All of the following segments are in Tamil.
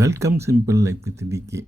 வெல்கம் சிம்பிள் லைஃப் திடிக்கு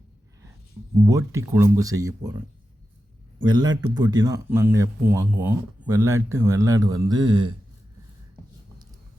போட்டி குழம்பு செய்ய போகிறேன் வெள்ளாட்டு போட்டி தான் நாங்கள் எப்போ வாங்குவோம். வெள்ளாட்டு வெள்ளாடு வந்து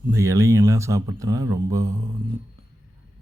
இந்த இலைங்கெல்லாம் சாப்பிட்றதுனா ரொம்ப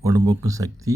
உடம்புக்கு சக்தி.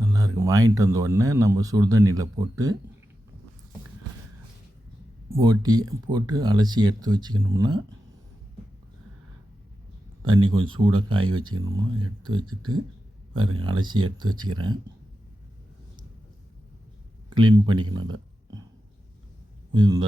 நல்லாயிருக்கும் வாங்கிட்டு வந்த உடனே நம்ம சுடுதண்ணியில் போட்டு போட்டி போட்டு அலசி எடுத்து வச்சுக்கணும்னா தண்ணி கொஞ்சம் சூடாக காய வச்சுக்கணுமா எடுத்து வச்சுட்டு பாருங்கள் அலசி எடுத்து வச்சுக்கிறேன். க்ளீன் பண்ணிக்கணும் அதை. இந்த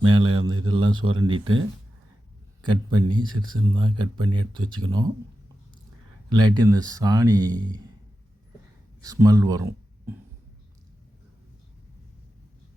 மேலே அந்த இதெல்லாம் சுரண்டிட்டு கட் பண்ணி சிறு சின்னதாக கட் பண்ணி எடுத்து வச்சுக்கணும். இல்லாட்டி இந்த சாணி ஸ்மெல் வரும்.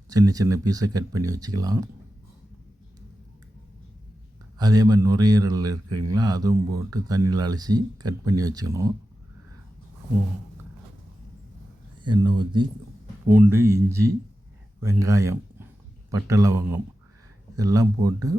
சின்ன சின்ன பீஸை கட் பண்ணி வச்சுக்கலாம். அதே மாதிரி நுரையீரல் இருக்குங்களா அதுவும் போட்டு தண்ணியில் அலசி கட் பண்ணி வச்சுக்கணும். எண்ணெய் ஊற்றி பூண்டு இஞ்சி வெங்காயம் பட்டை லவங்கம் இதெல்லாம் போட்டு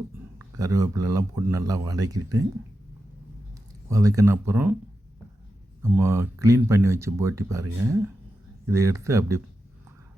கருவேப்பிலெல்லாம் போட்டு நல்லா வதக்கிட்டு வதக்கின அப்புறம் நம்ம க்ளீன் பண்ணி வச்சு போட்டி பாருங்கள் இதை எடுத்து அப்படி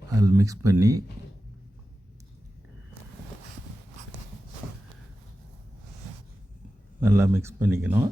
அதில் மிக்ஸ் பண்ணி நல்லா மிக்ஸ் பண்ணிக்கணும்.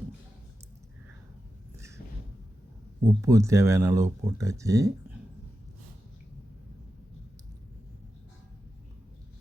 உப்பு தேவையான அளவு போட்டாச்சு.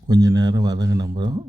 கொஞ்ச நேரம் வதங்க நம்புகிறோம்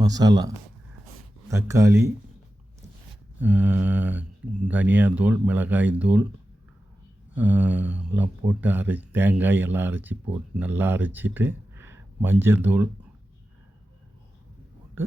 மசாலா தக்காளி தனியாத்தூள் மிளகாய் தூள் எல்லாம் போட்டு அரை தேங்காய் எல்லாம் அரைச்சி போட்டு நல்லா அரைச்சிட்டு மஞ்சள் தூள் போட்டு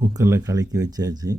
குக்கரில் கலக்கி வச்சாச்சு.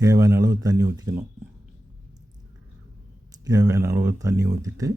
தேவையான அளவு தண்ணி ஊற்றிக்கணும் தேவையான அளவு தண்ணி ஊற்றிட்டு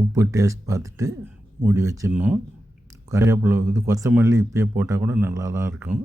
உப்பு டேஸ்ட் பார்த்துட்டு மூடி வச்சிடணும். கறிவேப்பிலை இது கொத்தமல்லி இப்போயே போட்டால் கூட நல்லா தான் இருக்கும்.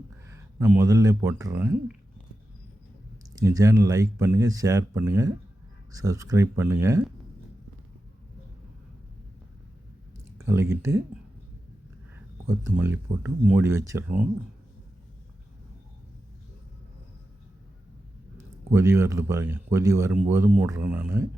நான் முதல்ல போட்டுடுறேன் எங்கள் சேனல் லைக் பண்ணுங்கள் ஷேர் பண்ணுங்கள் சப்ஸ்கிரைப் பண்ணுங்கள் கலக்கிட்டு கொத்தமல்லி போட்டு மூடி வச்சிடுறோம். கொதி வருது பாருங்கள் கொதி வரும்போது மூடுறேன் நான்.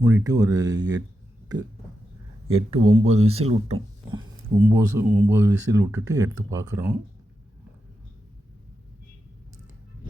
மூடிட்டு ஒரு எட்டு எட்டு ஒம்பது விசில் விட்டோம். ஒம்பது ஒம்பது விசில் விட்டுட்டு எடுத்து பார்க்குறோம்.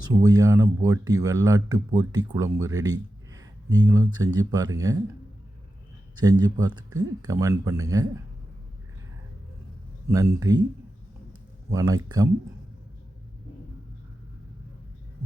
சுவையான போட்டி வெள்ளாட்டு போட்டி குழம்பு ரெடி நீங்களும் செஞ்சு பாருங்கள் செஞ்சு பார்த்துட்டு கமெண்ட் பண்ணுங்கள் நன்றி. வணக்கம்.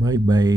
பாய் பாய்